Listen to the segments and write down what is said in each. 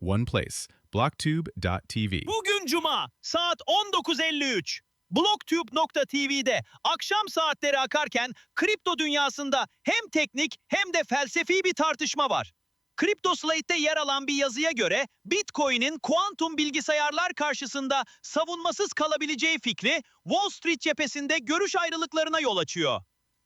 one place. Blocktube.tv. Bugün Cuma saat 19.53. Blocktube.tv'de akşam saatleri akarken kripto dünyasında hem teknik hem de felsefi bir tartışma var. Kripto Slate'de yer alan bir yazıya göre Bitcoin'in kuantum bilgisayarlar karşısında savunmasız kalabileceği fikri Wall Street cephesinde görüş ayrılıklarına yol açıyor.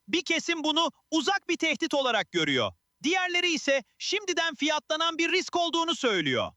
Bir kesim bunu uzak bir tehdit olarak görüyor. Diğerleri ise şimdiden fiyatlanan bir risk olduğunu söylüyor.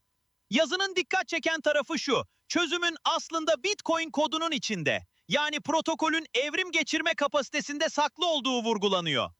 Yazının dikkat çeken tarafı şu. Çözümün aslında Bitcoin kodunun içinde. Yani protokolün evrim geçirme kapasitesinde saklı olduğu vurgulanıyor.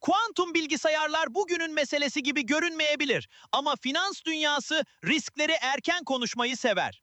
Kuantum bilgisayarlar bugünün meselesi gibi görünmeyebilir ama finans dünyası riskleri erken konuşmayı sever.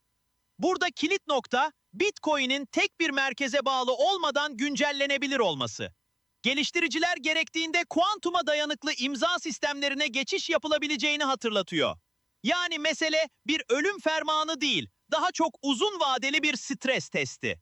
Burada kilit nokta Bitcoin'in tek bir merkeze bağlı olmadan güncellenebilir olması. Geliştiriciler gerektiğinde kuantuma dayanıklı imza sistemlerine geçiş yapılabileceğini hatırlatıyor. Yani mesele bir ölüm fermanı değil, daha çok uzun vadeli bir stres testi.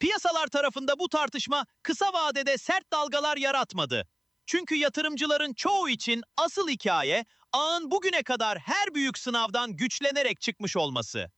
Piyasalar tarafında bu tartışma kısa vadede sert dalgalar yaratmadı. Çünkü yatırımcıların çoğu için asıl hikaye ağın bugüne kadar her büyük sınavdan güçlenerek çıkmış olması.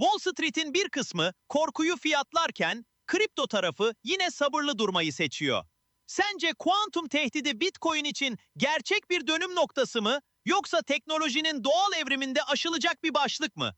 Wall Street'in bir kısmı korkuyu fiyatlarken kripto tarafı yine sabırlı durmayı seçiyor. Sence kuantum tehdidi Bitcoin için gerçek bir dönüm noktası mı yoksa teknolojinin doğal evriminde aşılacak bir başlık mı?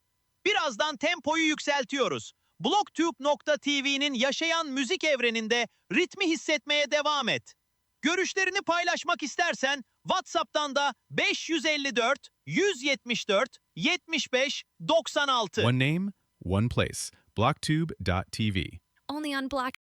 Birazdan tempoyu yükseltiyoruz. Blocktube.tv'nin yaşayan müzik evreninde ritmi hissetmeye devam et. Görüşlerini paylaşmak istersen WhatsApp'tan da 554 174 75 96 One name, one place. Blocktube.tv. Only on Black